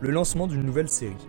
le lancement d'une nouvelle série.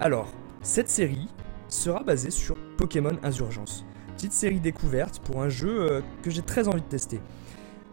Alors, cette série sera basée sur Pokémon Insurgence. Petite série découverte pour un jeu euh, que j'ai très envie de tester.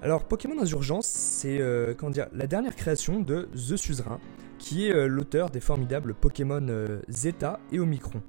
Alors, Pokémon Insurgence, c'est euh, la dernière création de The Suzerain, qui est euh, l'auteur des formidables Pokémon Zeta et Omicron.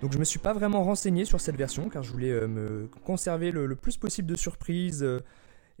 Donc je me suis pas vraiment renseigné sur cette version car je voulais me conserver le, plus possible de surprises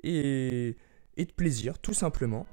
et, de plaisir, tout simplement.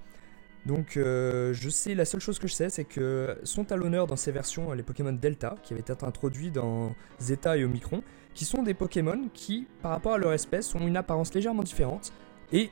Donc euh, je sais, la seule chose que je sais, c'est que sont à l'honneur dans ces versions les Pokémon Delta, qui avaient été introduits dans Zeta et Omicron, qui sont des Pokémon qui, par rapport à leur espèce, ont une apparence légèrement différente, et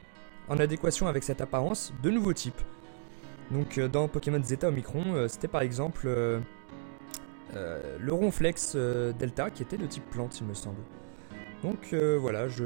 en adéquation avec cette apparence, de nouveaux types. Donc euh, dans Pokémon Zeta Omicron, euh, c'était par exemple le Ronflex Delta, qui était de type plante, il me semble. Donc voilà, je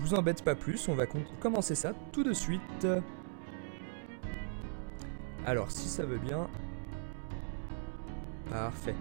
vous embête pas plus, on va commencer ça tout de suite. Alors, si ça veut bien... Parfait.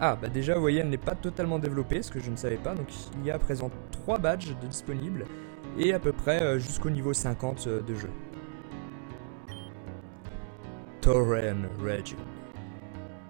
Ah, bah déjà, vous voyez, elle n'est pas totalement développée, ce que je ne savais pas. Donc, il y a à présent 3 badges de disponibles et à peu près euh, jusqu'au niveau 50 euh, de jeu. Torren Region.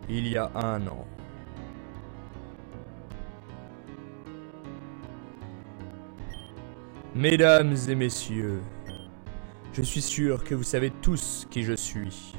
Il y a un an. Mesdames et messieurs, je suis sûr que vous savez tous qui je suis.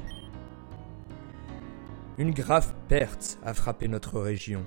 Une grave perte a frappé notre région.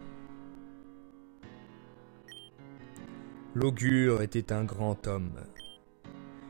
L'augure était un grand homme.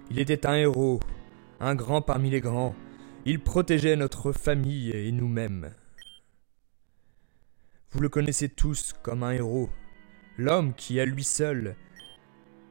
Il était un héros, un grand parmi les grands. Il protégeait notre famille et nous-mêmes. Vous le connaissez tous comme un héros, l'homme qui à lui seul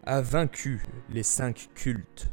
a vaincu les cinq cultes.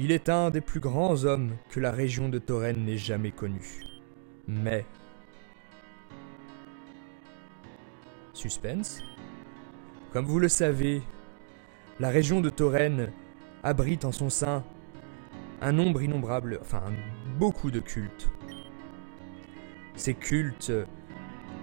Il est un des plus grands hommes que la région de Toren n'ait jamais connu. Mais... Suspense Comme vous le savez, la région de Toren abrite en son sein un nombre innombrable, enfin beaucoup de cultes. Ces cultes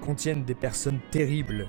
contiennent des personnes terribles,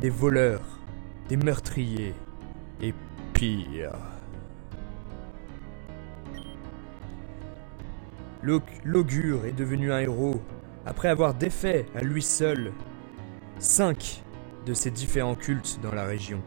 des voleurs, des meurtriers et pire. L'augure est devenu un héros après avoir défait à lui seul cinq de ses différents cultes dans la région.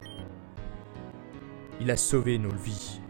Il a sauvé nos vies.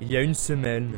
Il y a une semaine,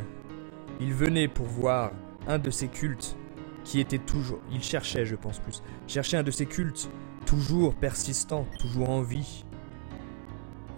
il venait pour voir un de ses cultes qui était toujours... Il cherchait, je pense plus. Cherchait un de ses cultes toujours persistant, toujours en vie.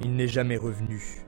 Il n'est jamais revenu.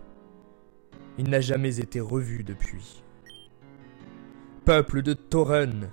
Il n'a jamais été revu depuis. Peuple de Tauren,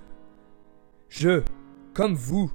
je, comme vous,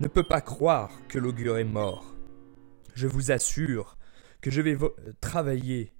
ne peux pas croire que l'augure est mort. Je vous assure que je vais travailler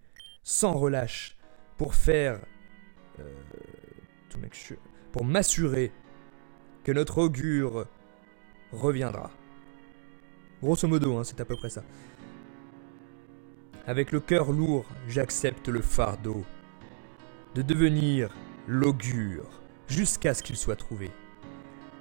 sans relâche pour faire... Euh, pour m'assurer que notre augure reviendra. Grosso modo, hein, c'est à peu près ça. Avec le cœur lourd, j'accepte le fardeau de devenir l'augure jusqu'à ce qu'il soit trouvé.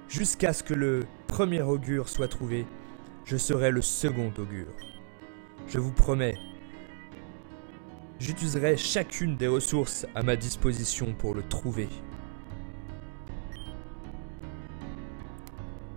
Jusqu'à ce que le premier augure soit trouvé, je serai le second augure. Je vous promets, j'utiliserai chacune des ressources à ma disposition pour le trouver.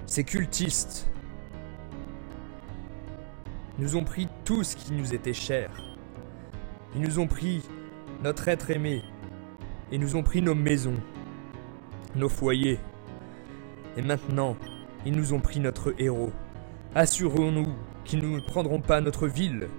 Ces cultistes nous ont pris tout ce qui nous était cher. Ils nous ont pris notre être aimé. Ils nous ont pris nos maisons, nos foyers. Et maintenant, ils nous ont pris notre héros. Assurons-nous qu'ils ne prendront pas notre ville.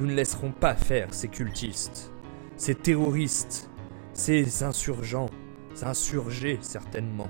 Nous ne laisserons pas faire ces cultistes, ces terroristes, ces insurgents, insurgés certainement.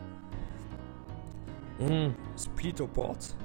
On split aux portes.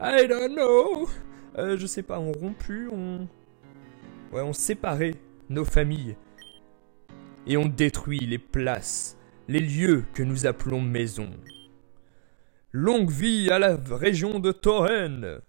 I don't know. Euh, je sais pas, on rompu, on. Ouais, on séparé nos familles. Et on détruit les places, les lieux que nous appelons maisons. Longue vie à la région de Torren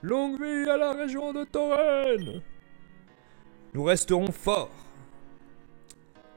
Longue vie à la région de Torren Nous resterons forts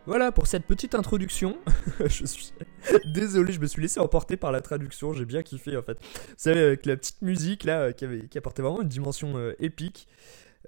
voilà pour cette petite introduction. je suis désolé, je me suis laissé emporter par la traduction, j'ai bien kiffé en fait. Vous savez, avec la petite musique là, qui, avait, qui apportait vraiment une dimension euh, épique.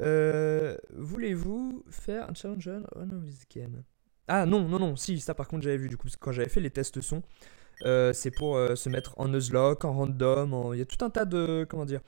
Euh, Voulez-vous faire un challenge on this game? Ah non, non, non, si, ça par contre j'avais vu du coup, quand j'avais fait les tests son, euh, c'est pour euh, se mettre en Nuzlocke, en random, il y a tout un tas de, comment dire,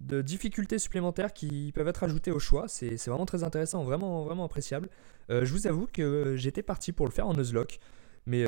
de difficultés supplémentaires qui peuvent être ajoutées au choix, c'est vraiment très intéressant, vraiment, vraiment appréciable. Euh, je vous avoue que j'étais parti pour le faire en Nuzlocke, mais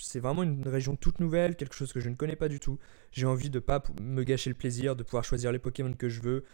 c'est vraiment une région toute nouvelle, quelque chose que je ne connais pas du tout. J'ai envie de pas me gâcher le plaisir, de pouvoir choisir les Pokémon que je veux,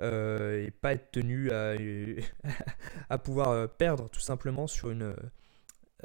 euh, et pas être tenu à, pouvoir euh, perdre tout simplement sur euh,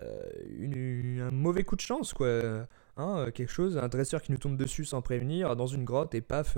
un mauvais coup de chance quoi. Hein, quelque chose, un dresseur qui nous tombe dessus sans prévenir dans une grotte et paf,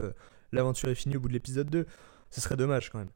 l'aventure est finie au bout de l'épisode 2. Ce serait dommage quand même.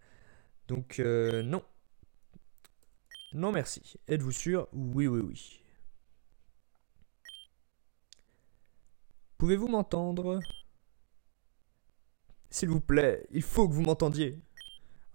Donc non. Non merci. Êtes-vous sûr? Oui oui oui. Pouvez-vous m'entendre? S'il vous plaît, il faut que vous m'entendiez.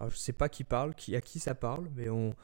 Alors, je sais pas qui parle, qui, à qui ça parle, mais on.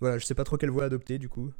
Voilà, je sais pas trop quelle voix adopter du coup.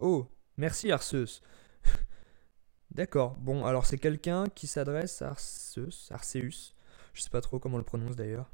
Oh, merci Arceus. D'accord, bon, alors c'est quelqu'un qui s'adresse à Arceus, Arceus. Je sais pas trop comment on le prononce d'ailleurs.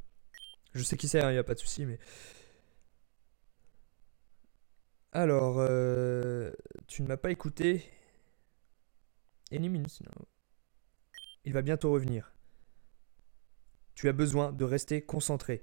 Je sais qui c'est, il hein, n'y a pas de souci, mais. Alors, euh, tu ne m'as pas écouté. Any minutes Il va bientôt revenir. Tu as besoin de rester concentré.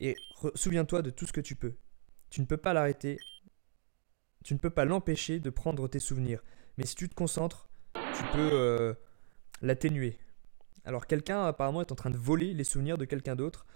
Et souviens-toi de tout ce que tu peux. Tu ne peux pas l'arrêter. Tu ne peux pas l'empêcher de prendre tes souvenirs. Mais si tu te concentres, tu peux euh, l'atténuer. Alors quelqu'un apparemment est en train de voler les souvenirs de quelqu'un d'autre.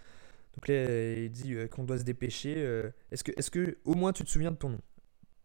Donc là, il dit euh, qu'on doit se dépêcher. Euh, est-ce que, est que au moins tu te souviens de ton nom?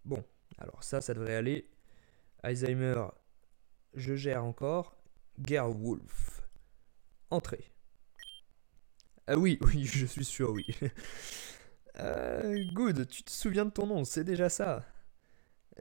Bon, alors ça, ça devrait aller. Alzheimer, je gère encore. Gerwolf. Entrée. Ah oui, oui, je suis sûr, oui. Euh, good, tu te souviens de ton nom, c'est déjà ça.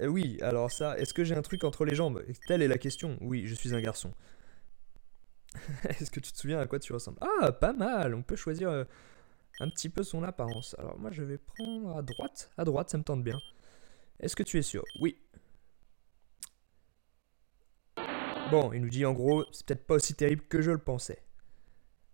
Euh, oui, alors ça, est-ce que j'ai un truc entre les jambes? Telle est la question. Oui, je suis un garçon. est-ce que tu te souviens à quoi tu ressembles? Ah, pas mal, on peut choisir euh, un petit peu son apparence. Alors moi, je vais prendre à droite. À droite, ça me tente bien. Est-ce que tu es sûr? Oui. Bon, il nous dit en gros, c'est peut-être pas aussi terrible que je le pensais.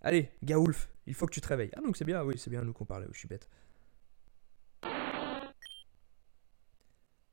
Allez, Gaoulf, il faut que tu te réveilles. Ah, donc c'est bien, oui, c'est bien nous qu'on parlait, je suis bête.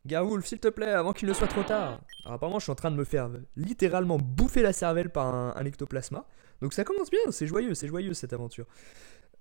Gaoulf, s'il te plaît, avant qu'il ne soit trop tard. Alors, apparemment, je suis en train de me faire littéralement bouffer la cervelle par un, ectoplasma. Donc ça commence bien, c'est joyeux, c'est joyeux cette aventure.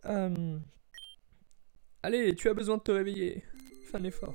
Euh, allez, tu as besoin de te réveiller. Fais un effort.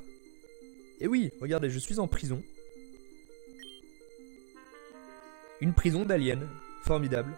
Et oui, regardez, je suis en prison. Une prison d'aliens. Formidable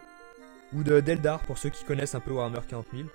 ou de d'Eldar pour ceux qui connaissent un peu Warhammer 40 000.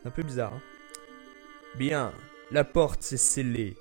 C'est un peu bizarre. Hein Bien, la porte s'est scellée.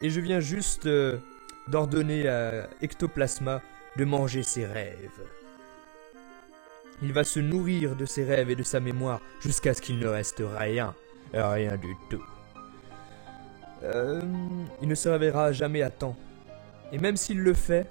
Et je viens juste euh, d'ordonner à Ectoplasma de manger ses rêves. Il va se nourrir de ses rêves et de sa mémoire jusqu'à ce qu'il ne reste rien. Rien du tout. Euh, il ne se réveillera jamais à temps. Et même s'il le fait,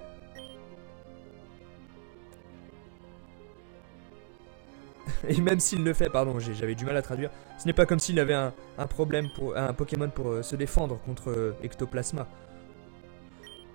Et même s'il le fait, pardon, j'avais du mal à traduire, ce n'est pas comme s'il avait un, problème pour un Pokémon pour euh, se défendre contre euh, Ectoplasma.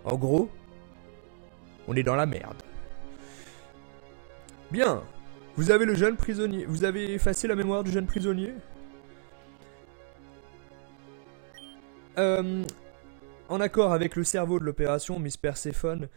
En gros, on est dans la merde. Bien, vous avez le jeune prisonnier. Vous avez effacé la mémoire du jeune prisonnier? Euh, En accord avec le cerveau de l'opération, Miss Persephone,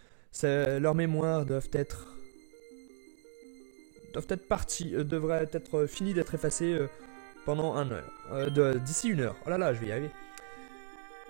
leurs mémoires doivent être doivent être partis, euh, devraient être finis d'être effacés euh, pendant un heure. Euh, d'ici une heure. Oh là là, je vais y arriver.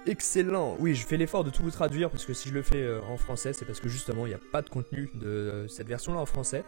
Excellent. Oui, je fais l'effort de tout vous traduire parce que si je le fais en français, c'est parce que justement il n'y a pas de contenu de cette version-là en français.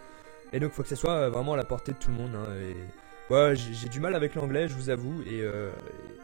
Et donc faut que ce soit vraiment à la portée de tout le monde. Hein, et... j'ai du mal avec l'anglais, je vous avoue. Et,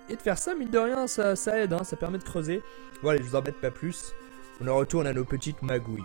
et, de faire ça, mine de rien, ça, aide, hein, ça permet de creuser. Voilà, je vous embête pas plus. On en retourne à nos petites magouilles.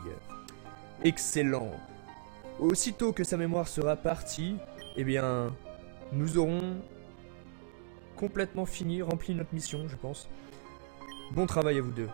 Excellent. Aussitôt que sa mémoire sera partie, eh bien, nous aurons complètement fini, rempli notre mission, je pense. Bon travail à vous deux.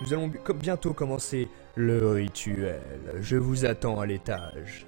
Nous allons bientôt commencer le rituel. Je vous attends à l'étage.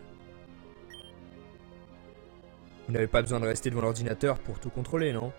Vous n'avez pas besoin de rester devant l'ordinateur pour tout contrôler, non?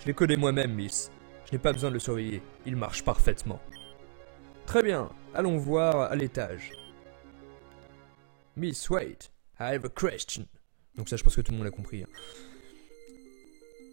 Je l'ai codé moi-même, Miss. Je n'ai pas besoin de le surveiller. Il marche parfaitement. Très bien, allons voir à l'étage. Miss Wait, I have a question. Donc ça, je pense que tout le monde a compris. hein.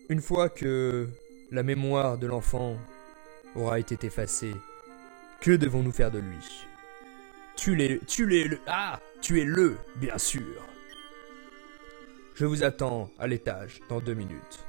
Une fois que la mémoire de l'enfant aura été effacée, que devons-nous faire de lui? Tu l'es, tu l'es le, ah, tu es le, bien sûr. Je vous attends à l'étage dans deux minutes.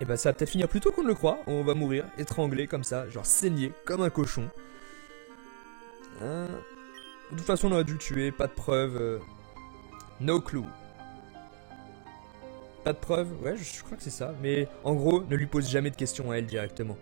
Et ben ça va peut-être finir plus tôt qu'on ne le croit. On va mourir étranglé comme ça, genre saigné comme un cochon. Hein? De toute façon, on aurait dû le tuer, pas de preuves. euh, No clue. Pas de preuves, ouais, je crois que c'est ça. Mais en gros, ne lui pose jamais de questions à elle directement.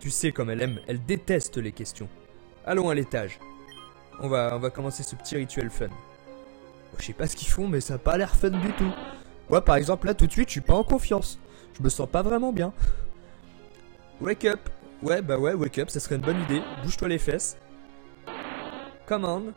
Tu sais comme elle aime, elle déteste les questions. Allons à l'étage. On va, on va commencer ce petit rituel fun. Bon, je sais pas ce qu'ils font, mais ça a pas l'air fun du tout. Moi, par exemple, là, tout de suite, je suis pas en confiance. Je me sens pas vraiment bien. Wake up. Ouais, bah ouais, wake up, ça serait une bonne idée. Bouge-toi les fesses. Come on.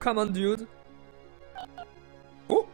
Come on, dude. Oh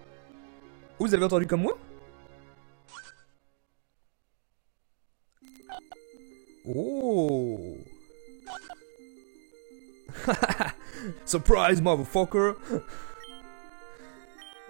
Vous avez entendu comme moi? Oh Surprise, motherfucker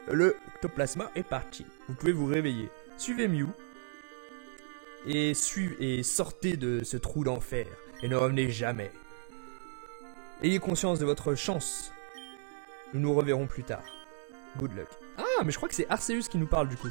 Le ectoplasma est parti. Vous pouvez vous réveiller. Suivez Mew. Et, suivez, et sortez de ce trou d'enfer. Et ne revenez jamais. Ayez conscience de votre chance. Nous nous reverrons plus tard. Good luck. Ah, mais je crois que c'est Arceus qui nous parle du coup.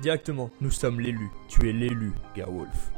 Directement, nous sommes l'élu. Tu es l'élu, Garwolf.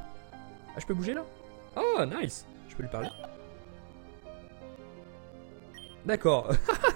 Ah, je peux bouger là? Oh, nice. Je peux lui parler D'accord.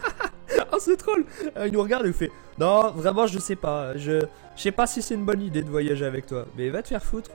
oh, c'est troll. Euh, Il nous regarde et il fait Non, vraiment, je sais pas. Je, je sais pas si c'est une bonne idée de voyager avec toi. Mais va te faire foutre.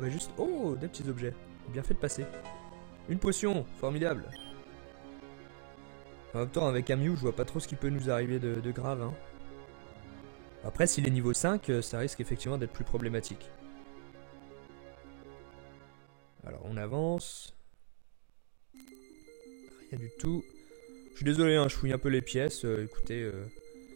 Ouais, juste. Oh, des petits objets. Bien fait de passer. Une potion, formidable. En même temps, avec un Mew, je vois pas trop ce qui peut nous arriver de, de grave. Hein. Après, s'il est niveau 5, euh, ça risque effectivement d'être plus problématique. Alors, on avance. Rien du tout. Je suis désolé, hein, je fouille un peu les pièces. euh, écoutez, euh,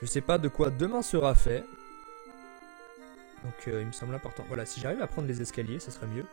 je sais pas de quoi demain sera fait. Donc, euh, il me semble important. Voilà, si j'arrive à prendre les escaliers, ça serait mieux.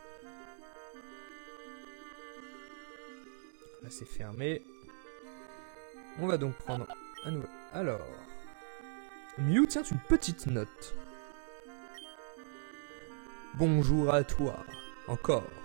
Là, c'est fermé. On va donc prendre un nouveau. Alors. Mew tient une petite note. Bonjour à toi. Encore.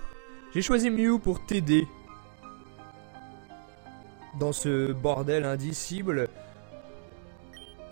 J'ai choisi Mew pour t'aider. Dans ce bordel indicible.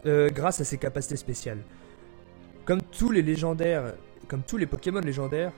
euh, grâce à ses capacités spéciales. Comme tous les légendaires. Comme tous les Pokémon légendaires.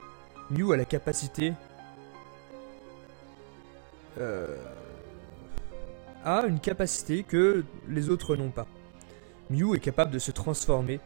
Mew a la capacité. Euh, a une capacité que les autres n'ont pas. Mew est capable de se transformer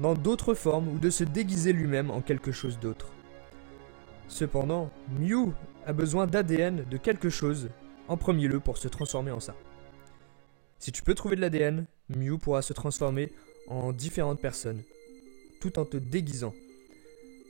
dans d'autres formes ou de se déguiser lui-même en quelque chose d'autre. Cependant, Mew a besoin d'ADN de quelque chose en premier lieu pour se transformer en ça. Si tu peux trouver de l'ADN, Mew pourra se transformer en différentes personnes, tout en te déguisant.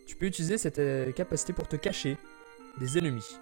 Tu peux utiliser cette euh, capacité pour te cacher des ennemis.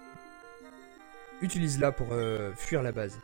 Utilise-la pour euh, fuir la base.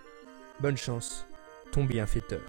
Bonne chance, ton bienfaiteur.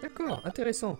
D'accord, intéressant.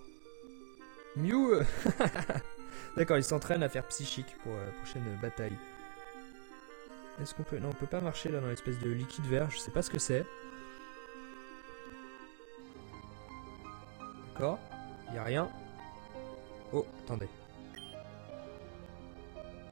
Mew... euh, D'accord, il s'entraîne à faire psychique pour la prochaine bataille. Est-ce qu'on peut... Non, on peut pas marcher là dans l'espèce de liquide vert, je sais pas ce que c'est. D'accord, y a rien. Oh, attendez.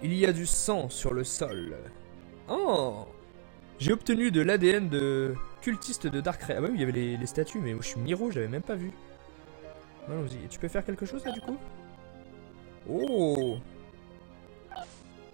Il y a du sang sur le sol. Oh J'ai obtenu de l'ADN de cultiste de Darkrai. Ah bah oui, il y avait les, statues, mais moi je suis Miro, j'avais même pas vu. Allons-y. Tu peux faire quelque chose là du coup? Oh.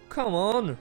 Come on.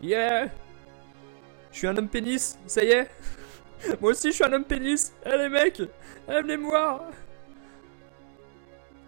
Yeah. Je suis un homme pénis, ça y est. Moi aussi je suis un homme pénis. Les mecs Amenez-moi.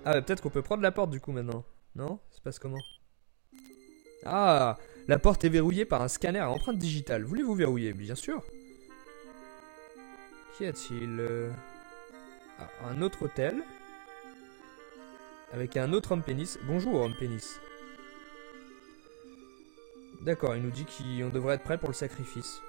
Ah bah, peut-être qu'on peut prendre la porte du coup maintenant. Non? Ça se passe comment. Ah La porte est verrouillée par un scanner à empreinte digitale. Voulez-vous verrouiller? Bien sûr. Qu'y a-t-il euh? Ah, Un autre hôtel avec un autre homme pénis. Bonjour homme pénis. D'accord, il nous dit qu'on devrait être prêt pour le sacrifice.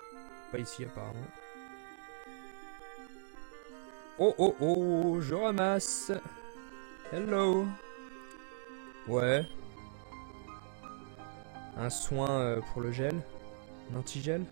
Pas ici apparemment. Oh oh oh, je ramasse. Hello. Ouais. Un soin euh, pour le gel. Un antigel.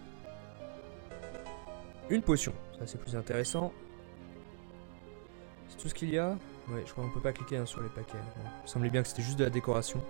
une potion. Ça, c'est plus intéressant. C'est tout ce qu'il y a Ouais, je crois qu'on peut pas cliquer hein, sur les paquets. il me semblait bien que c'était juste de la décoration.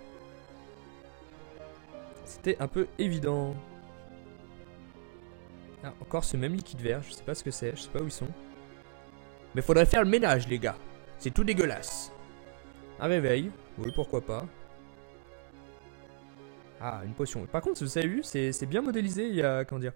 C'était un peu évident. Ah, encore ce même liquide vert, je sais pas ce que c'est, je sais pas où ils sont. Mais faudrait faire le ménage, les gars. C'est tout dégueulasse. Un réveil, oui, pourquoi pas. Ah, une potion. Par contre, vous avez vu, c'est bien modélisé, il y a, comment dire,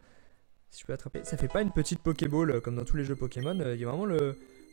si je peux attraper, ça fait pas une petite Pokéball euh, comme dans tous les jeux Pokémon, euh, il y a vraiment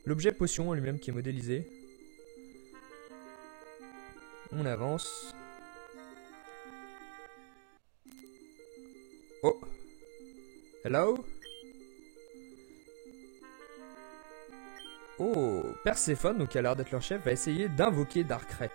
l'objet potion lui-même qui est modélisé. On avance. Oh Hello? Oh Perséphone, donc qui a l'air d'être leur chef, va essayer d'invoquer Darkrai.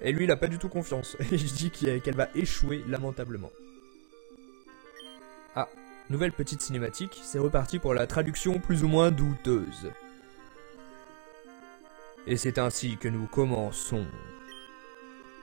Et lui, il a pas du tout confiance. Et je dis qu'elle va échouer lamentablement. Ah, nouvelle petite cinématique, c'est reparti pour la traduction plus ou moins douteuse. Et c'est ainsi que nous commençons.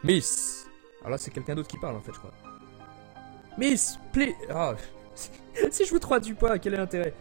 Miss Alors c'est quelqu'un d'autre qui parle en fait, je crois. Miss, plaît. Ah, si je vous traduis pas, quel est l'intérêt?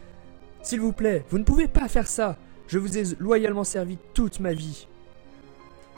S'il vous plaît, vous ne pouvez pas faire ça. Je vous ai loyalement servi toute ma vie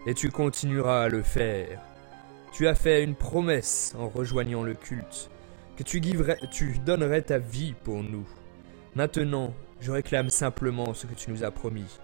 et tu continueras à le faire. Tu as fait une promesse en rejoignant le culte, que tu donnerais ta vie pour nous. Maintenant, je réclame simplement ce que tu nous as promis.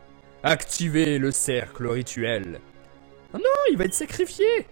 Activez le cercle rituel. Oh non, il va être sacrifié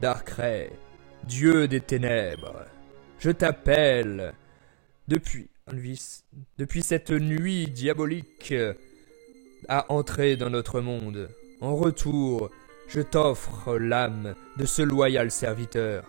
Darkrai, Dieu des ténèbres, je t'appelle. Depuis, depuis cette nuit diabolique, à entrer dans notre monde. En retour, je t'offre l'âme de ce loyal serviteur,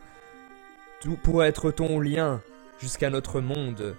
pour être ton lien jusqu'à notre monde,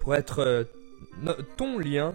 pour être ton lien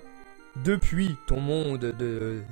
depuis ton monde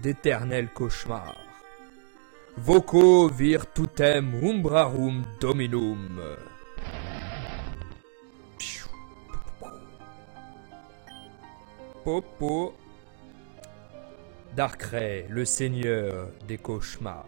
d'éternel cauchemar. Voco virtutem umbrarum dominum. Popo Darkrai, le seigneur des cauchemars.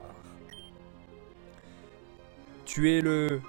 Tu es le...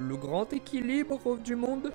Le grand équilibre du monde?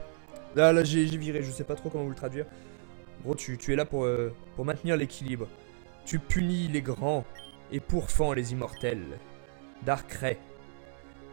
Là, là j'ai viré, je sais pas trop comment vous le traduire. Gros, tu, es là pour, euh, pour maintenir l'équilibre. Tu punis les grands et pourfends les immortels. Darkrai,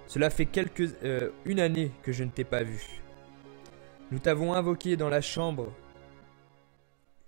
cela fait quelques... Euh, une année que je ne t'ai pas vu. Nous t'avons invoqué dans la chambre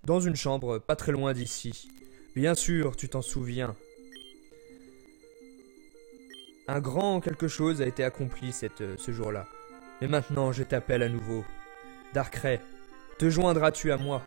dans une chambre pas très loin d'ici. Bien sûr, tu t'en souviens. Un grand quelque chose a été accompli cette, euh, ce jour-là. Mais maintenant, je t'appelle à nouveau. Darkrai, te joindras-tu à moi?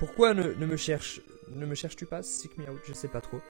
Pourquoi ne, me cherches ne me cherches-tu pas Seek me out, je sais pas trop.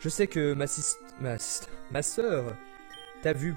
Je sais que ma ma, ma sœur t'a vu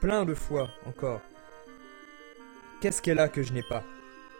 plein de fois encore. Qu'est-ce qu'elle a que je n'ai pas?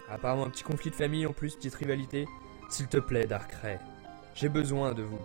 Apparemment un petit conflit de famille en plus, petite rivalité. S'il te plaît, Darkrai, j'ai besoin de vous.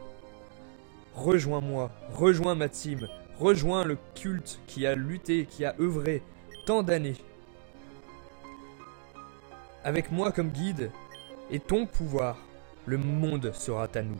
Rejoins-moi, rejoins ma team, rejoins le culte qui a lutté, qui a œuvré tant d'années. Avec moi comme guide et ton pouvoir, le monde sera à nous.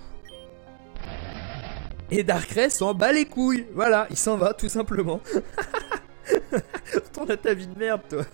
Et Darkrai s'en bat les couilles. Voilà, il s'en va tout simplement. Retourne à ta vie de merde, toi.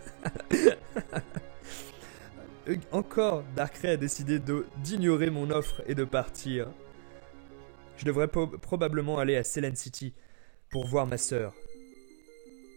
Encore, Darkrai a décidé d'ignorer mon offre et de partir. Je devrais probablement aller à Selen City pour voir ma sœur.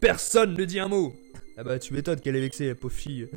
Personne ne dit un mot Ah bah tu m'étonnes qu'elle est vexée, la pauvre fille.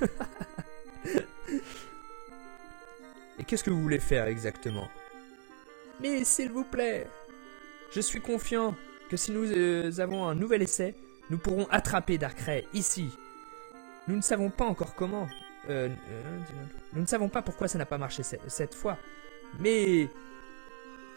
et qu'est-ce que vous voulez faire exactement? Mais s'il vous plaît, je suis confiant que si nous euh, avons un nouvel essai, nous pourrons attraper Darkrai ici. Nous ne savons pas encore comment, euh, euh, nous ne savons pas pourquoi ça n'a pas marché cette fois. Mais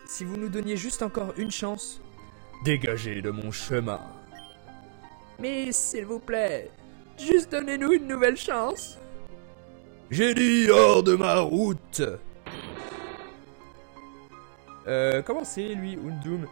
si vous nous donniez juste encore une chance... Dégagez de mon chemin. Mais s'il vous plaît, juste donnez-nous une nouvelle chance. J'ai dit hors de ma route. Euh, comment c'est lui, Undum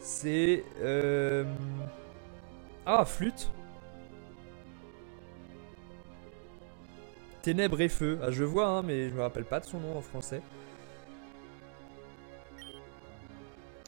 C'est... Euh... Ah, flûte Ténèbres et Feu. Ah, je vois, hein, mais je me rappelle pas de son nom en français.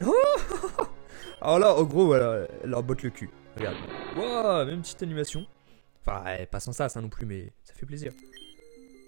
Oh Alors là, en gros, voilà, elle leur botte le cul. Regarde. Même petite animation. Enfin, pas sans ça, ça non plus, mais ça fait plaisir.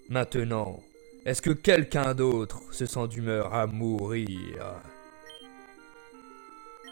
Maintenant, est-ce que quelqu'un d'autre se sent d'humeur à mourir?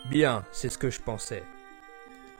Bien, c'est ce que je pensais.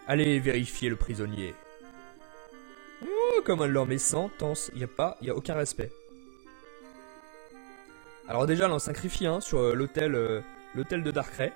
Allez vérifier le prisonnier. Oh, comme elle leur met sentence, n'y a pas, il a aucun respect. Alors déjà, elle en sacrifie un sur euh, l'hôtel euh, l'hôtel de Darkrai.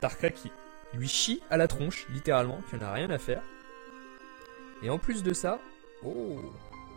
Darkrai qui lui chie à la tronche, littéralement, qui en a rien à faire. Et en plus de ça, oh,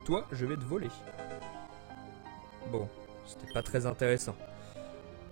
toi, je vais te voler. Bon, c'était pas très intéressant.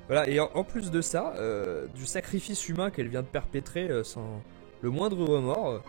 Voilà, et en, plus de ça, euh, du sacrifice humain qu'elle vient de perpétrer euh, sans le moindre remords, euh,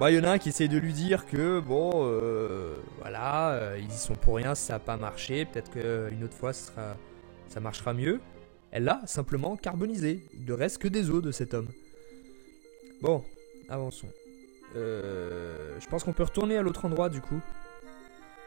bah il y en a un qui essaye de lui dire que bon, voilà, ils y sont pour rien, ça n'a pas marché, peut-être qu'une autre fois ça marchera mieux. Elle l'a simplement carbonisé. Il ne reste que des os de cet homme. Bon, avançons. je pense qu'on peut retourner à l'autre endroit du coup.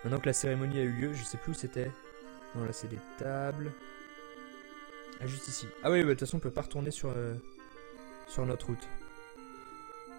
Maintenant que la cérémonie a eu lieu, je sais plus où c'était. Non, là c'est des tables. Ah, juste ici. Ah oui, de toute façon, on peut pas retourner sur, euh, sur notre route.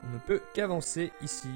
On ne peut qu'avancer ici.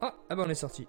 Ah, ah bah on est sorti.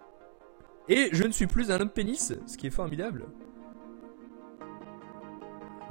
Et je ne suis plus un homme pénis, ce qui est formidable.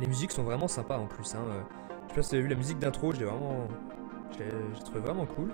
Les musiques sont vraiment sympas en plus. Hein. Je sais pas si vous vu la musique d'intro, j'ai vraiment... J'ai trouvé vraiment cool.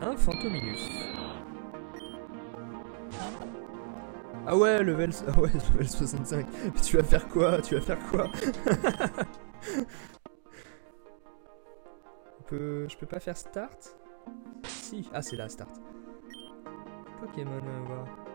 Un Fantominus. Ah ouais, level, ah ouais, level 65. tu vas faire quoi? Tu vas faire quoi? Je peux pas faire start? Si. Ah, c'est là, start. Pokémon, on va voir.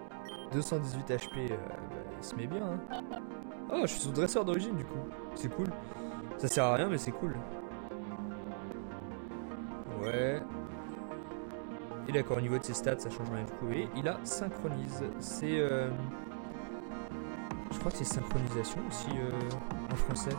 218 HP, euh, bah, il se met bien. Hein. Oh, je suis son dresseur d'origine du coup. C'est cool. Ça sert à rien, mais c'est cool. Ouais. Et d'accord, au niveau de ses stats, ça change rien du coup. Il a synchronise. C'est. Euh, je crois que c'est synchronisation aussi euh, en français.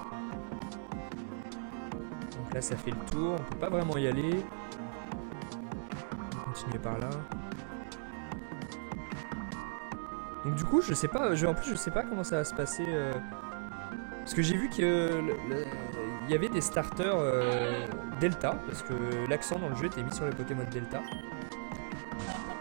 Donc là, ça fait le tour. On peut pas vraiment y aller. On va continuer par là. Donc du coup, je sais pas. En plus, je sais pas comment ça va se passer. Euh, parce que j'ai vu qu'il y avait des starters Delta, parce que l'accent dans le jeu était mis sur les Pokémon Delta.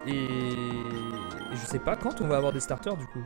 Et... je sais pas quand on va avoir des starters du coup.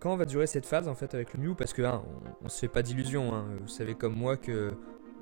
Quand va durer cette phase en fait avec le Mew? Parce que hein, on, se fait pas d'illusions, hein. vous savez comme moi que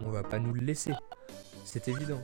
on va pas nous le laisser. C'est évident.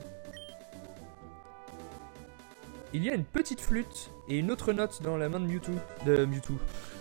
Il y a une petite flûte et une autre note dans la main de Mewtwo. De Mewtwo.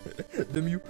de Mew.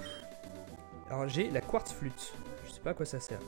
Alors j'ai la quartz flûte. Je sais pas à quoi ça sert.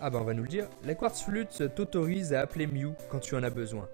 Ah bah on va nous le dire. La quartz flûte t'autorise à appeler Mew quand tu en as besoin.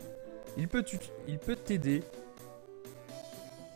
Il peut t'aider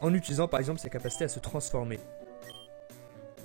en utilisant par exemple sa capacité à se transformer.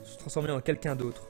Se transformer en quelqu'un d'autre.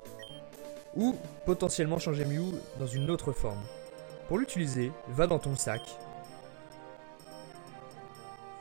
Ou potentiellement changer Mew dans une autre forme. Pour l'utiliser, va dans ton sac.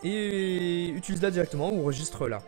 Et utilise-la directement ou enregistre-la.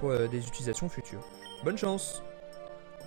Pour euh, des utilisations futures. Bonne chance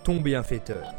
Ton bienfaiteur.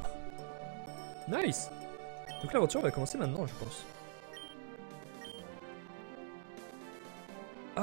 Nice Donc l'aventure va commencer maintenant, je pense.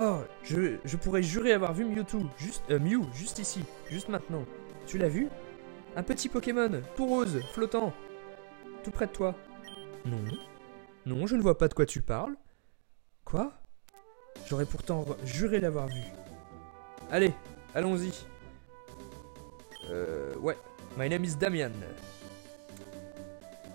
Oh, je, pourrais jurer avoir vu Mewtwo, juste, euh, Mew, juste ici, juste maintenant. Tu l'as vu? Un petit Pokémon, tout rose, flottant, tout près de toi. Non, non, je ne vois pas de quoi tu parles. Quoi? J'aurais pourtant juré l'avoir vu. Allez, allons-y. Euh, ouais. My name is Damian.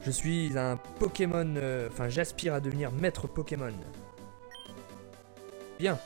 Je suis un Pokémon... Euh, enfin, j'aspire à devenir maître Pokémon. Bien.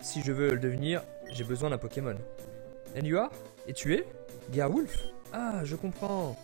Si je veux le devenir, j'ai besoin d'un Pokémon. And Et tu es? Garwolf Ah, je comprends.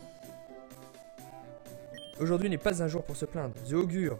Aujourd'hui n'est pas un jour pour se plaindre. The Augure,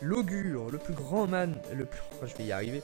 l'augure, le, plus grand man... Le plus... Je vais y arriver.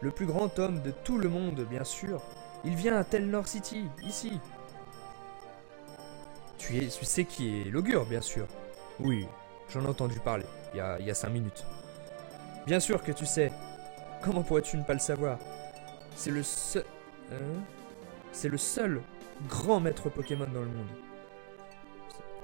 Le plus grand homme de tout le monde, bien sûr. Il vient à Telnor City, ici. Tu, sais qui est l'augure, bien sûr. Oui, j'en ai entendu parler, il y a, cinq minutes. Bien sûr que tu sais. Comment pourrais-tu ne pas le savoir? C'est le seul... Hein? C'est le seul grand maître Pokémon dans le monde.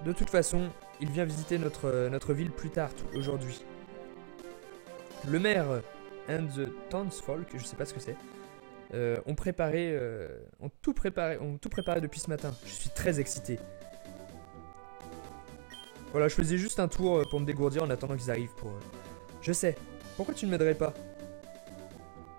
De toute façon, il vient visiter notre, notre ville plus tard, aujourd'hui. Le maire and the Townsfolk, je sais pas ce que c'est, euh, ont préparé, euh, tout préparé, ont tout préparé depuis ce matin. Je suis très excité. Voilà, je faisais juste un tour euh, pour me dégourdir en attendant qu'ils arrivent pour. euh, Je sais. Pourquoi tu ne m'aiderais pas?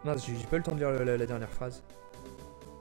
Mince, j'ai pas eu le temps de lire la, dernière phrase.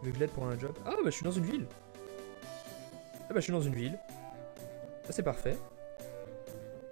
Veux que l'aide pour un job Ah bah je suis dans une ville. Ah bah je suis dans une ville. Ah c'est parfait.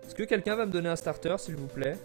Est-ce que quelqu'un va me donner un starter s'il vous plaît?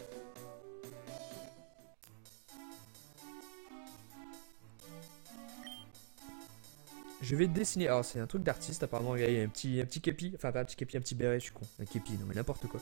Je vais dessiner. Alors, c'est un truc d'artiste, apparemment. Il y a un petit, un petit képi. Enfin, pas un petit képi, un petit béret, je suis con. Un képi, non, mais n'importe quoi.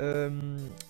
Euh,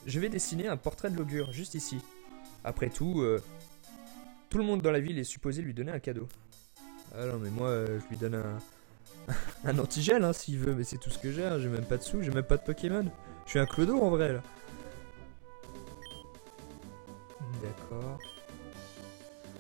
je vais dessiner un portrait de l'augure, juste ici. Après tout, euh, tout le monde dans la ville est supposé lui donner un cadeau. Ah non, mais moi, euh, je lui donne un, un antigel, hein, s'il veut, mais c'est tout ce que j'ai. hein. J'ai même pas de sous, j'ai même pas de Pokémon. Je suis un clodo en vrai, là. D'accord.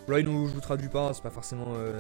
Là, ils nous, je vous traduis pas, hein, c'est pas forcément euh,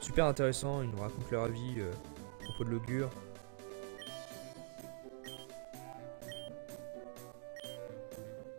super intéressant. Ils nous racontent leur avis euh, à propos de l'augure.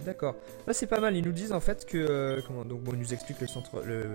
D'accord. Là, c'est pas mal. Ils nous disent en fait que. euh, comment Donc, bon, ils nous expliquent le centre. Le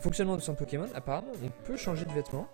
fonctionnement du centre Pokémon. Apparemment, on peut changer de vêtements.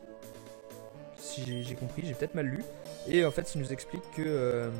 Si j'ai- compris, j'ai peut-être mal lu. Et en fait, ils nous expliquent que. euh,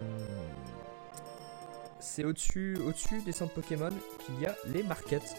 c'est au-dessus au des centres Pokémon qu'il y a les markets.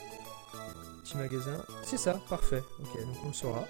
Petit magasin. C'est ça, parfait. Ok, donc on le saura.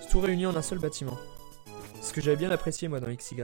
C'est tout réuni en un seul bâtiment. Ce que j'avais bien apprécié moi dans XY.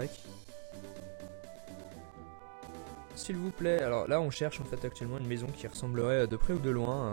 S'il vous plaît, alors là on cherche en fait actuellement une maison qui ressemblerait de près ou de loin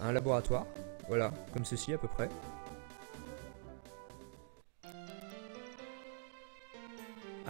à un laboratoire. Voilà, comme ceci à peu près.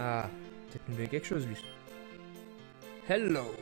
Ah, peut-être nous quelque chose lui. Hello,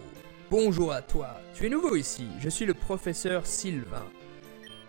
bonjour à toi. Tu es nouveau ici. Je suis le professeur Sylvain.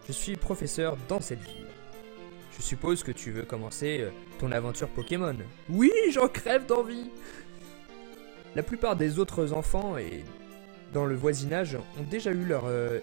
Je suis professeur dans cette ville. Je suppose que tu veux commencer euh, ton aventure Pokémon. Oui, j'en crève d'envie. La plupart des autres enfants et dans le voisinage ont déjà eu leur euh,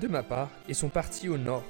de ma part et sont partis au nord.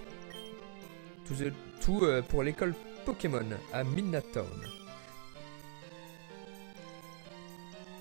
Tout, euh, euh, pour l'école Pokémon à Midnight.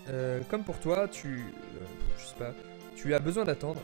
Euh, comme pour toi, tu. euh, je sais pas. Tu as besoin d'attendre.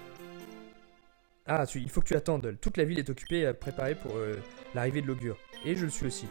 Ah, tu- il faut que tu attendes. Toute la ville est occupée à préparer pour euh, l'arrivée de l'augure. Et je le suis aussi.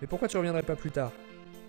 Mais pourquoi tu reviendrais pas plus tard?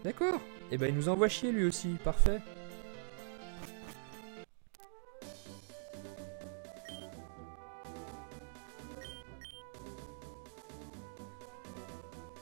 D'accord. Et ben il nous envoie chier lui aussi. Parfait.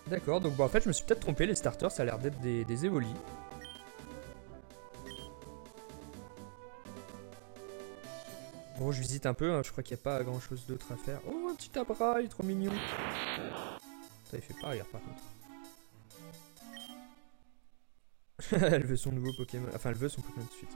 D'accord, donc bon, en fait je me suis peut-être trompé, les starters ça a l'air d'être des, des. Bon, je visite un peu, hein, je crois qu'il n'y a pas grand chose d'autre à faire. Oh, un petit abra, il est trop mignon. Ça, il fait pas rire par contre. elle veut son nouveau Pokémon. Enfin, elle veut son Pokémon de suite.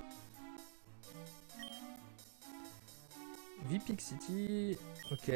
Vipix City. Ok.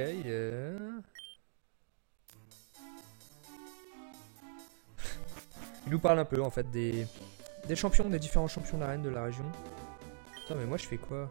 Il nous parle un peu en fait des, des champions, des différents champions d'arène de la région. Putain, mais moi je fais quoi?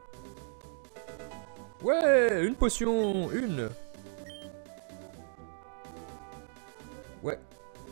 Ouais, une potion, une. Ouais,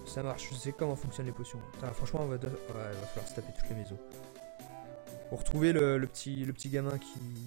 ça marche. Je sais comment fonctionnent les potions. Putain, franchement, on va, de- ouais, il va falloir se taper toutes les maisons. Pour retrouver le, le petit, le petit gamin qui.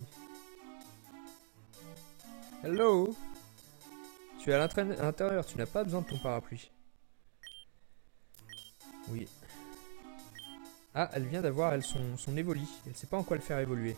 Hello? Tu es à l'intérieur. Tu n'as pas besoin de ton parapluie. Oui. Ah, elle vient d'avoir son, son évoli. Elle sait pas en quoi le faire évoluer.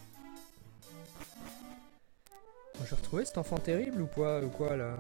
Vais retrouver cet enfant terrible ou quoi, ou quoi là?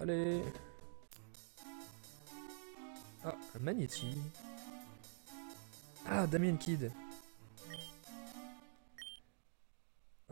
Allez. Ah, un Magnéti. Ah, Damien Kid.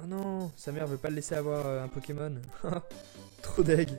Oh non, sa mère veut pas le laisser avoir euh, un Pokémon. Trop deg.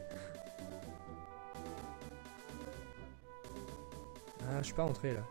Je suis pas rentré là.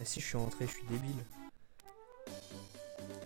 Ah si, je suis rentré, je suis débile.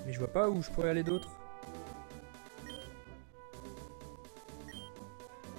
Mais je vois pas où je pourrais aller d'autre.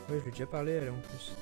Ouais, je lui ai déjà parlé elle en plus.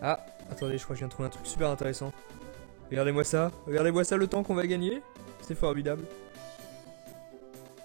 Ah, attendez, je crois que je viens de trouver un truc super intéressant. Regardez-moi ça, regardez-moi ça le temps qu'on va gagner. C'est formidable.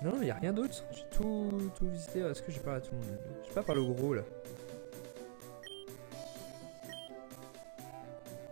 Non, il a rien d'autre. J'ai tout, tout visité. Est-ce que j'ai parlé à tout le monde? J'ai pas parlé au gros là.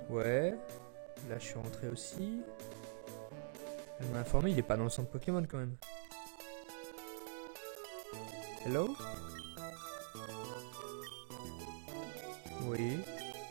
Ouais. Là, je suis rentré aussi. Elle m'a informé, il est pas dans le centre Pokémon quand même. Hello? Oui.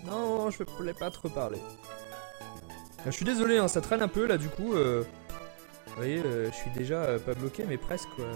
Non, je voulais pas te reparler. Ah, je suis désolé, hein, ça traîne un peu là du coup. Euh... Vous voyez, euh, je suis déjà euh, pas bloqué, mais presque quoi.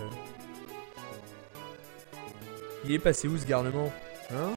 Il est passé où ce garnement? Hein?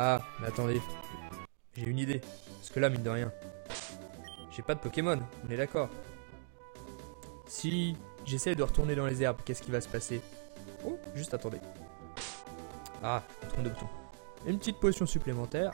Ah, mais attendez. J'ai une idée. Parce que là, mine de rien, j'ai pas de Pokémon, on est d'accord. Si j'essaie de retourner dans les herbes, qu'est-ce qui va se passer? Oh, juste attendez. Ah, un de bouton. Une petite potion supplémentaire.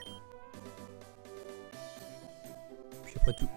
Puis après tout...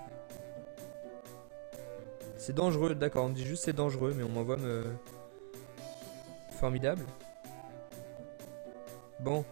C'est dangereux, d'accord, on dit juste c'est dangereux, mais on m'envoie me... Formidable. Bon.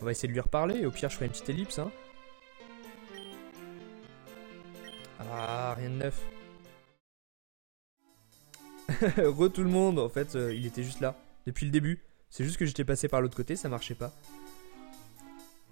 On va essayer de lui reparler, au pire je ferai une petite ellipse, hein. Ah, rien de neuf. Re tout le monde, en fait, euh, il était juste là, depuis le début. C'est juste que j'étais passé par l'autre côté, ça marchait pas.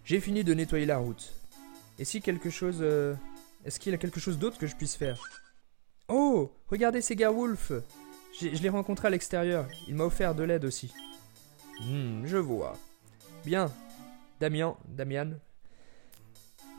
J'ai fini de nettoyer la route. Et si quelque chose... Euh, est-ce qu'il y a quelque chose d'autre que je puisse faire? Oh Regardez ces Wolf Je l'ai rencontré à l'extérieur. Il m'a offert de l'aide aussi. Hmm, je vois. Bien. Damien, Damian.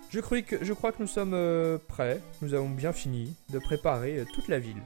Je, crois que, nous sommes euh, prêts. Nous avons bien fini de préparer euh, toute la ville.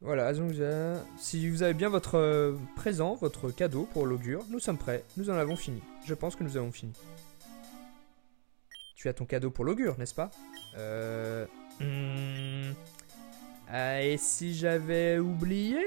Voilà, donc si vous avez bien votre euh, présent, votre cadeau pour l'augure, nous sommes prêts, nous en avons fini. Je pense que nous avons fini. Tu as ton cadeau pour l'augure, n'est-ce pas? Euh... Hmm. Ah, et si j'avais oublié?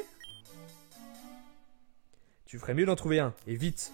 Tu ferais mieux d'en trouver un, et vite.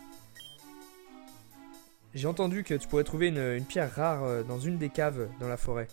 J'ai entendu que tu pourrais trouver une pierre rare euh, dans une des caves dans la forêt.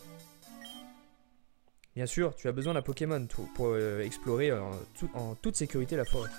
Bien sûr, tu as besoin d'un Pokémon pour euh, explorer en, toute sécurité la forêt.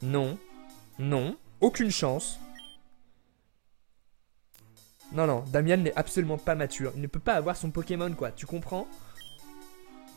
Non. Non. Aucune chance. Non, non, Damian n'est absolument pas mature. Il ne peut pas avoir son Pokémon, quoi. Tu comprends?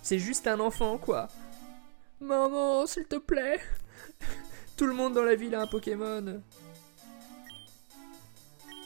C'est juste un enfant, quoi. Maman, s'il te plaît. Tout le monde dans la ville a un Pokémon.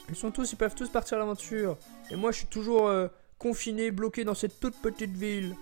Ils sont tous, ils peuvent tous partir à l'aventure. Et moi, je suis toujours... Euh, confiné, bloqué dans cette toute petite ville.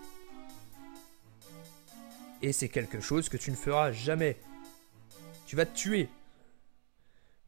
Et c'est quelque chose que tu ne feras jamais. Tu vas te tuer.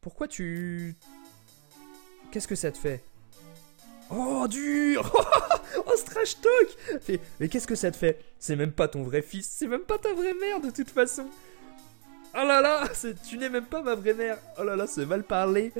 Pourquoi tu... Qu'est-ce que ça te fait? Oh, dur Oh, trash talk Mais qu'est-ce que ça te fait? C'est même pas ton vrai fils, c'est même pas ta vraie mère de toute façon Oh là là Tu n'es même pas ma vraie mère Oh là là, c'est mal parlé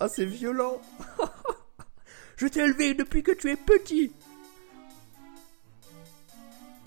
Oh, c'est violent Je t'ai élevé depuis que tu es petit.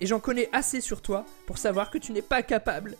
Et j'en connais assez sur toi pour savoir que tu n'es pas capable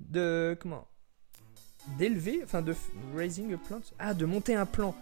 de comment d'élever, enfin de raising a plant, ah de monter un plan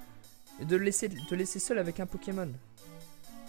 et de laisser te laisser seul avec un Pokémon.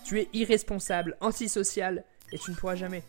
Tu es irresponsable, antisocial et tu ne pourras jamais.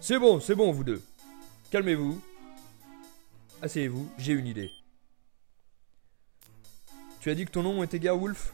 C'est bon, c'est bon vous deux. Calmez-vous. Asseyez-vous, j'ai une idée. Tu as dit que ton nom était Garwolf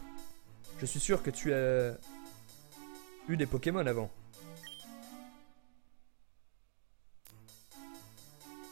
Je suis sûr que tu as eu des Pokémon avant.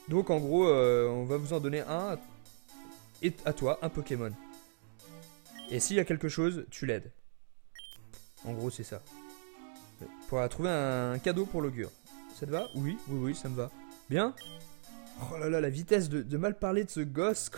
Donc en gros, euh, on va vous en donner un et à toi, un Pokémon. Et s'il y a quelque chose, tu l'aides. En gros, c'est ça. Pour trouver un cadeau pour l'augure. Ça te va? Oui, oui, oui, ça me va. Bien Oh là là, la vitesse de, de mal parler de ce gosse.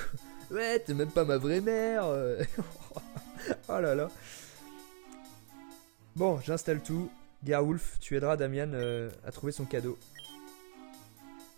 Ouais, t'es même pas ma vraie mère. Euh. oh là là. Bon, j'installe tout. Garwolf, tu aideras Damian euh, à trouver son cadeau.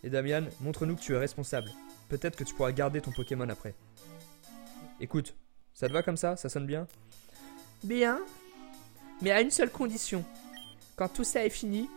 Et Damian, montre-nous que tu es responsable. Peut-être que tu pourras garder ton Pokémon après. Écoute, ça te va comme ça? Ça sonne bien? Bien. Mais à une seule condition. Quand tout ça est fini.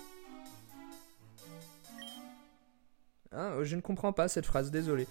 Ah, je ne comprends pas cette phrase, désolé.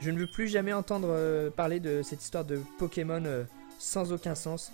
Je ne veux plus jamais entendre euh, parler de cette histoire de Pokémon euh, sans aucun sens.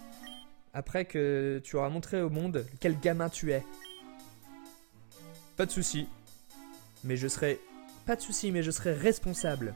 Après que tu auras montré au monde quel gamin tu es. Pas de souci. Mais je serai. Pas de souci, mais je serai responsable.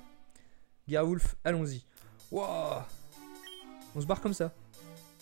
Garwolf, allons-y. Wow On se barre comme ça.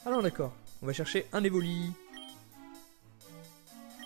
Ah non, d'accord. On va chercher un Evoli.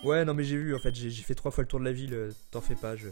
Ouais, non, mais j'ai vu en fait. J'ai fait trois fois le tour de la ville. Euh, t'en fais pas, je.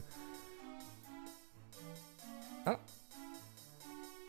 Ah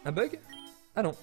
Un bug? Ah non.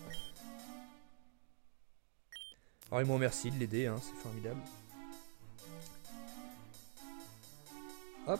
Alors il me remercie de l'aider, hein, c'est formidable. Hop.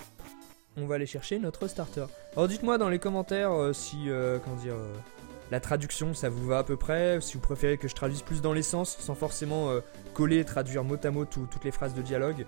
On va aller chercher notre starter. Alors dites-moi dans les commentaires euh, si, euh, comment dire, la traduction ça vous va à peu près, si vous préférez que je traduise plus dans l'essence, sans forcément coller et traduire mot à mot toutes les phrases de dialogue.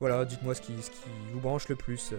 Voilà, dites-moi ce qui, vous branche le plus.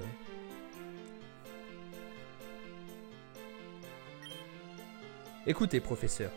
Écoutez, professeur,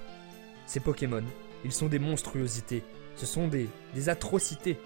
ces Pokémon, ils sont des monstruosités, ce sont des, des atrocités.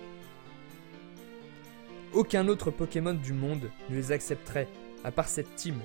Aucun autre Pokémon du monde ne les accepterait, à part cette team,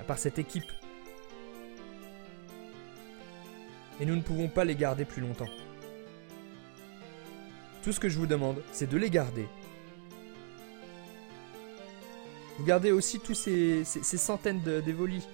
à part cette équipe. Et nous ne pouvons pas les garder plus longtemps. Tout ce que je vous demande, c'est de les garder. Gardez aussi tous ces, centaines d'évolis.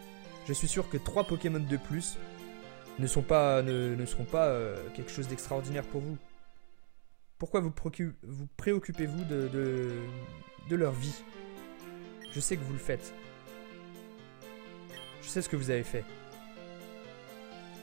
Je suis sûr que trois Pokémon de plus ne, sont pas, ne, seront pas euh, quelque chose d'extraordinaire pour vous. Pourquoi vous, vous préoccupez-vous de, de, leur vie? Je sais que vous le faites. Je sais ce que vous avez fait.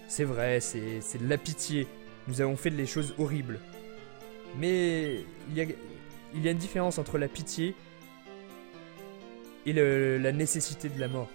C'est vrai, c'est de la pitié. Nous avons fait des choses horribles. Mais il y a, il y a une différence entre la pitié et la nécessité de la mort.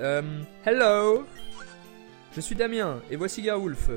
Euh, hello? Je suis Damien, et voici Garwolf.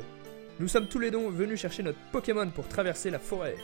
Nous sommes tous les deux venus chercher notre Pokémon pour traverser la forêt.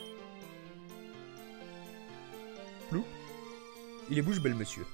Plou? Il est bouche belle, monsieur.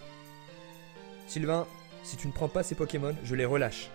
Sylvain, si tu ne prends pas ces Pokémon, je les relâche.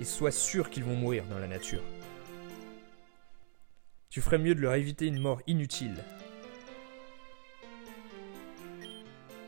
Et sois sûr qu'ils vont mourir dans la nature. Tu ferais mieux de leur éviter une mort inutile.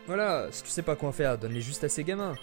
Voilà, si tu sais pas quoi faire, donne-les juste à ces gamins.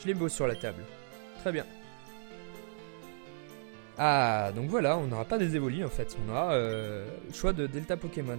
Je les pose sur la table. Très bien. Ah, donc voilà, on n'aura pas des évolis en fait, on aura euh, le choix de Delta Pokémon.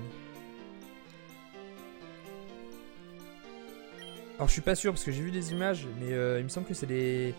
Alors je suis pas sûr parce que j'ai vu des images, mais euh, il me semble que c'est des,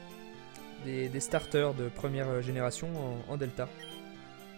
des, starters de première génération en, Delta.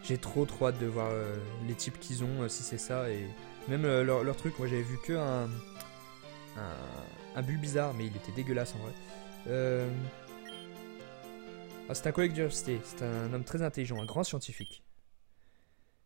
J'ai trop trop hâte de voir euh, les types qu'ils ont, si c'est ça, et même leur, leur, truc, moi j'avais vu que un, un, un bizarre, mais il était dégueulasse en vrai. Euh, ah, c'est un collègue d'université, c'est un homme très intelligent, un grand scientifique.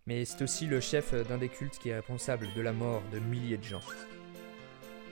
Mais c'est aussi le chef d'un des cultes qui est responsable de la mort de milliers de gens.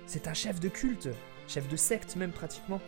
C'est un chef de culte, chef de secte même pratiquement.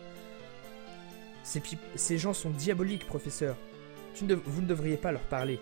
Ces, ces gens sont diaboliques, professeur. vous ne devriez pas leur parler,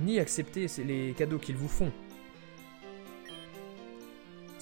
ni accepter les cadeaux qu'ils vous font.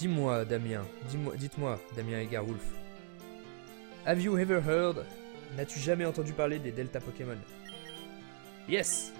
Dis-moi, Damien, dites-moi, Damien et Garwolf. Have you ever heard N'as-tu jamais entendu parler des Delta Pokémon? Yes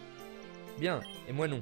Bien, et moi non.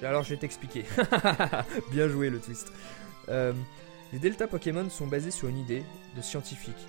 Alors je vais t'expliquer. Bien joué le twist. Euh, les Delta Pokémon sont basés sur une idée de scientifiques.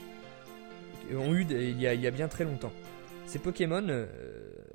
Ont eu il y, a, bien très longtemps. Ces Pokémon, euh,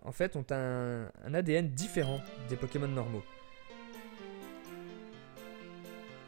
en fait, ont un, ADN différent des Pokémon normaux.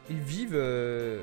Ils vivent. Euh,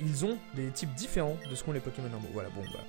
ils ont des types différents de ce qu'ont les Pokémon normaux. Voilà, bon, bah.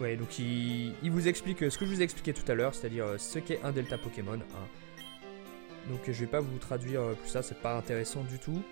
Ouais, donc il, vous explique ce que je vous ai expliqué tout à l'heure, c'est-à-dire euh, ce qu'est un Delta Pokémon. Donc je vais pas vous traduire euh, plus ça, c'est pas intéressant du tout.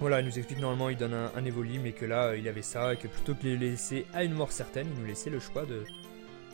Voilà, il nous explique normalement il donne un, un Evoli, mais que là il avait ça, et que plutôt que de les laisser à une mort certaine, il nous laissait le choix de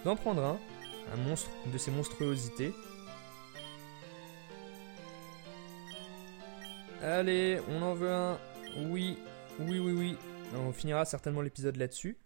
d'en prendre un, un monstre, de ces monstruosités. Allez, on en veut un. Oui, oui, oui, oui. On finira certainement l'épisode là-dessus.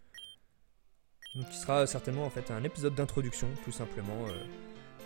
Donc qui sera certainement en fait un épisode d'introduction tout simplement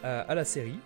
euh, à, la série.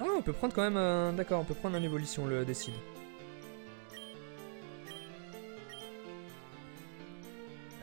Ah on peut prendre quand même un... D'accord, on peut prendre un évolution, le décide.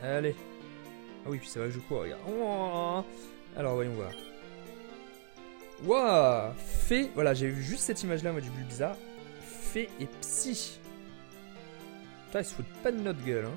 Allez. Ah oui, puis ça va, je cours, regarde. Oh Alors voyons voir. Waouh Fée, voilà, j'ai vu juste cette image là, moi du plus bizarre. Fée et Psy. Putain, ils se foutent pas de notre gueule, hein.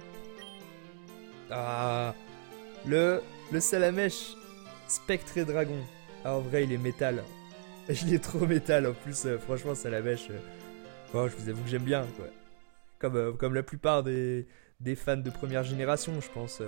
Ah Le... Le salamèche Spectre et Dragon. Ah, en vrai, il est métal. Il est trop métal, en plus, euh, franchement, salamèche... Euh, bon, je vous avoue que j'aime bien, quoi. Comme, euh, comme la plupart des, des fans de première génération, je pense.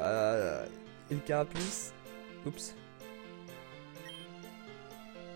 Ah, et le carapuce Oups.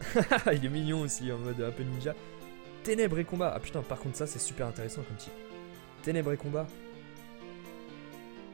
il est mignon aussi, en mode un peu ninja. Ténèbres et combat. Ah putain, par contre, ça, c'est super intéressant comme type. Ténèbres et combat.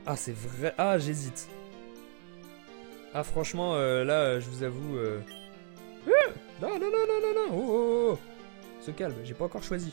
Ah, c'est vrai. Ah, j'hésite. Ah, franchement, euh, là, euh, je vous avoue. euh, Non, non, non, non, non, non. Oh, oh, oh. Se calme, j'ai pas encore choisi.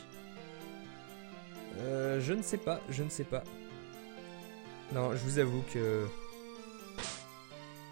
Je ne sais pas, je ne sais pas. Non, je vous avoue que.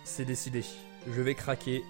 C'est décidé. Je vais craquer.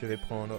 Je vais prendre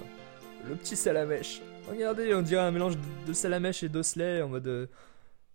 le petit salamèche. Regardez, on dirait un mélange de salamèche et d'osselet en mode euh,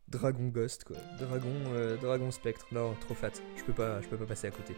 dragon ghost quoi. Dragon, euh, dragon spectre. Non, trop fat. Je peux pas, je peux pas passer à côté.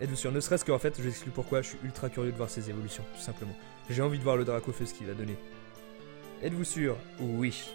Êtes-vous sûr? Ne serait-ce qu'en fait, je vous explique pourquoi. Je suis ultra curieux de voir ses évolutions, tout simplement. J'ai envie de voir le Dracofeu ce qu'il va donner. Êtes-vous sûr? Oui.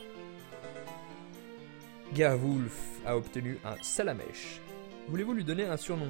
Garwulf a obtenu un salamèche. Voulez-vous lui donner un surnom?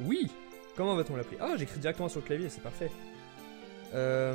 Oui Comment va-t-on l'appeler? Ah, j'écris directement sur le clavier, c'est parfait. Euh...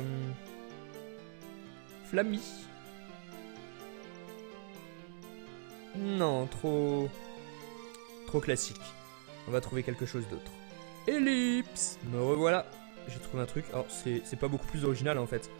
Flammy. Non, trop... Trop classique. On va trouver quelque chose d'autre. Ellipse Me revoilà J'ai trouvé un truc. Alors, c'est c'est pas beaucoup plus original en fait.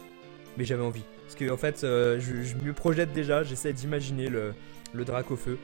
Mais j'avais envie. Parce que en fait, euh, je, me projette déjà, j'essaie d'imaginer le, le drac au feu.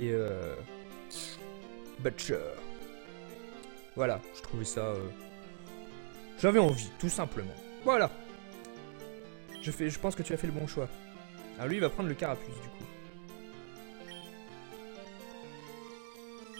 Et euh... Butcher. Voilà, je trouvais ça... J'avais envie, tout simplement. Voilà. Je, pense que tu as fait le bon choix. Alors lui, il va prendre le carapuce, du coup.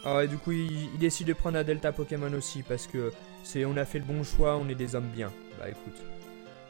Ah et du coup, il, décide de prendre un Delta Pokémon aussi, parce que c'est on a fait le bon choix, on est des hommes bien. Bah écoute.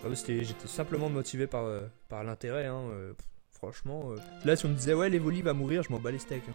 Ah, c'était- J'étais simplement motivé par, euh, l'intérêt, hein. euh, franchement. euh. Là, si on me disait, ouais, l'Evoli va mourir, je m'en bats les steaks. hein.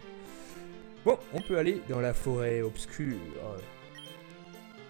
Bon, on peut aller dans la forêt obscure.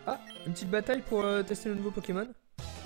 Ah, une petite bataille pour tester le nouveau Pokémon?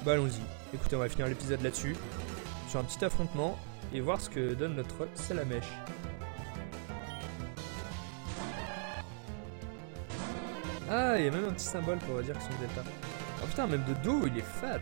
Bah allons-y. Écoutez, on va finir l'épisode là-dessus. Sur un petit affrontement et voir ce que donne notre Salamèche. Ah, il y a même un petit symbole pour dire que son delta. Oh putain, même de dos, il est fat.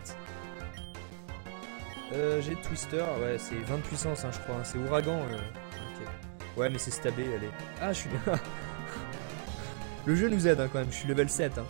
Euh, j'ai Twister, ouais, c'est 20 de puissance, hein, je crois. hein, C'est ouragan. euh. Ouais, mais c'est stabé, allez. Ah, je suis. Le jeu nous aide hein, quand même, je suis level 7. Hein.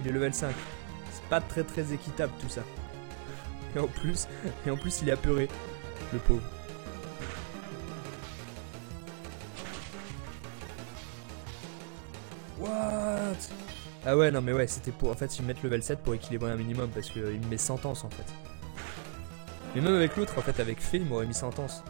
Il est level 5. C'est pas très très équitable tout ça. Et en plus, et en plus il est apeuré, le pauvre. What? Ah ouais, non mais ouais, c'était pour... En fait, ils mettent level 7 pour équilibrer un minimum, parce qu'il me met sentence en fait. Mais même avec l'autre, en fait, avec Fée, il m'aurait mis sentence.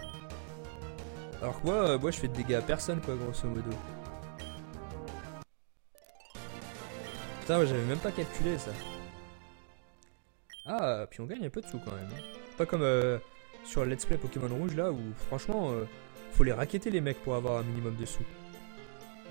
Alors que moi, euh, moi, je fais de dégâts à personne, quoi, grosso modo. Putain, j'avais même pas calculé ça. Ah, puis on gagne un peu de sous quand même. hein. Pas comme euh, sur le Let's Play Pokémon Rouge là, où franchement, euh, faut les raqueter les mecs pour avoir un minimum de sous.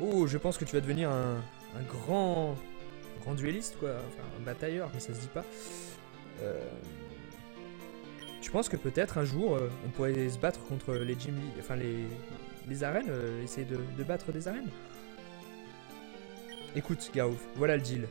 Oh, je pense que tu vas devenir un, grand, grand duelliste quoi, enfin un batailleur, mais ça se dit pas. Euh, tu penses que peut-être un jour euh, on pourrait se battre contre les gym enfin les, les arènes, euh, essayer de, de battre des arènes Écoute, Gaouf, voilà le deal.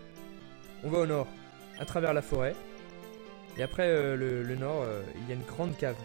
On va au nord, à travers la forêt. Et après euh, le, nord, euh, il y a une grande cave.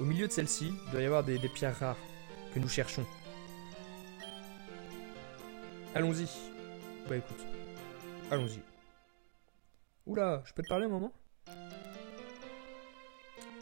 Au milieu de celle-ci, il doit y avoir des, pierres rares que nous cherchons. Allons-y. Bah écoute, allons-y. Oula, je peux te parler un moment?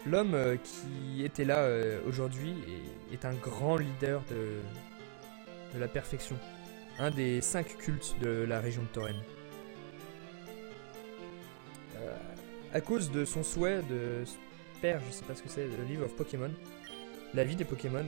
L'homme euh, qui était là aujourd'hui est, est un grand leader de, de la perfection. Un des cinq cultes de la région de Torren. À cause de son souhait de faire, je sais pas ce que c'est, le Livre of Pokémon, la vie des Pokémon,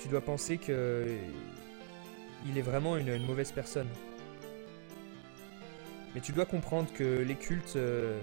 tu dois penser que il est vraiment une, mauvaise personne. Mais tu dois comprendre que les cultes euh,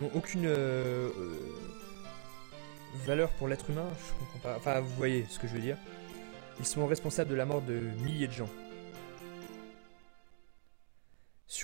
n'ont aucune euh, valeur pour l'être humain, je comprends pas. Enfin, vous voyez ce que je veux dire. Ils sont responsables de la mort de milliers de gens.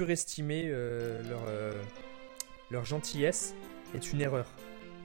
Surestimer euh, leur, euh, leur gentillesse est une erreur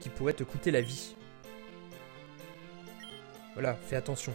qui pourrait te coûter la vie. Voilà, fais attention.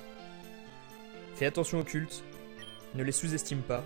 Fais attention aux cultes, ne les sous-estime pas.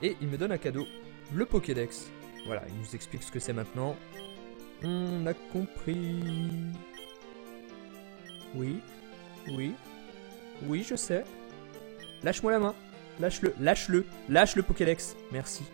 Et il me donne un cadeau, le Pokédex. Voilà, il nous explique ce que c'est maintenant. On a compris. Oui, oui, oui, je sais. Lâche-moi la main. Lâche-le, lâche-le, lâche le Pokédex. Merci.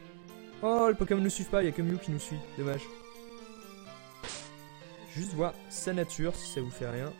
Oh, le Pokémon ne nous suit pas, il n'y a que Mew qui nous suit. Dommage. Juste voir sa nature si ça vous fait rien.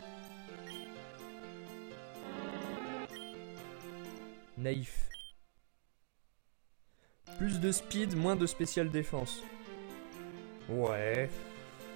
Naïf. Plus de speed, moins de spécial défense. Ouais.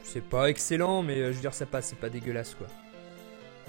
C'est pas excellent, mais euh, je veux dire, ça passe, c'est pas dégueulasse quoi.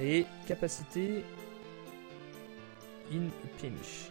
Et capacité. In pinch.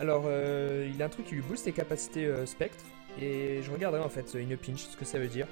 Alors, euh, il a un truc qui lui booste les capacités euh, spectre. Et je regarderai en fait in pinch, ce que ça veut dire.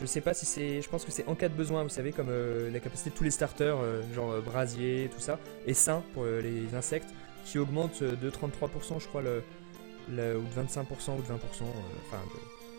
Je sais pas si c'est. Je pense que c'est en cas de besoin, vous savez, comme la capacité de tous les starters, genre brasier, tout ça. Et sain pour les insectes, qui augmente de 33%, je crois, ou de 25% ou de 20%. Enfin,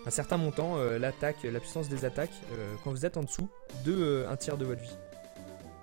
un certain montant, l'attaque, la puissance des attaques, quand vous êtes en dessous de un tiers de votre vie.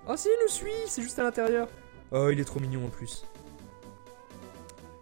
Oh si, il nous suit, c'est juste à l'intérieur. Oh, il est trop mignon en plus.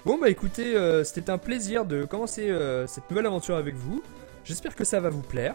Bon bah écoutez, euh, c'était un plaisir de commencer euh, cette nouvelle aventure avec vous. J'espère que ça va vous plaire.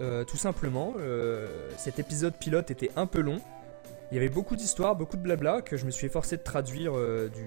Euh, tout simplement, cet épisode pilote était un peu long. Il y avait beaucoup d'histoires, beaucoup de blabla que je me suis efforcé de traduire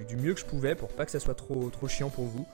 du, mieux que je pouvais pour pas que ça soit trop, trop chiant pour vous.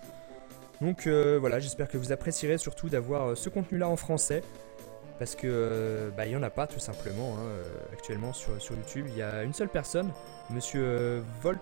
Donc voilà, j'espère que vous apprécierez surtout d'avoir ce contenu là en français parce que bah, il y en a pas tout simplement hein, actuellement sur, sur YouTube. Il y a une seule personne, Monsieur Volt,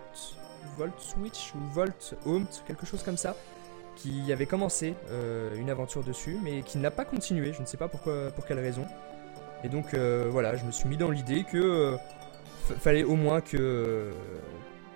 Volt Switch ou Volt Home, quelque chose comme ça, qui avait commencé une aventure dessus, mais qui n'a pas continué. Je ne sais pas pourquoi, pour quelle raison. Et donc voilà, je me suis mis dans l'idée que fallait au moins que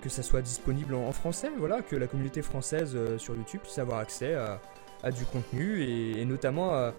ça soit disponible en, français, voilà, que la communauté française sur YouTube puisse avoir accès à, du contenu et, notamment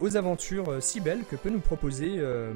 aux aventures euh, si belles que peut nous proposer euh,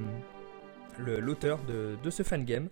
l'auteur de, de ce fangame.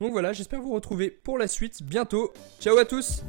Donc voilà, j'espère vous retrouver pour la suite bientôt. Ciao à tous